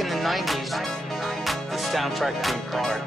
in the 90s, the soundtrack being Bard,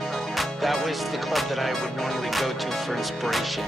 that was the club that I would normally go to for inspiration.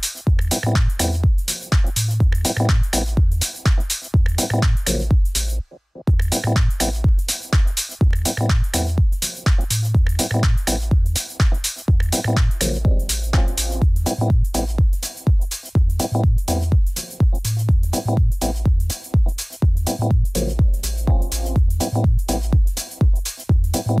Thank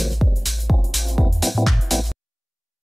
you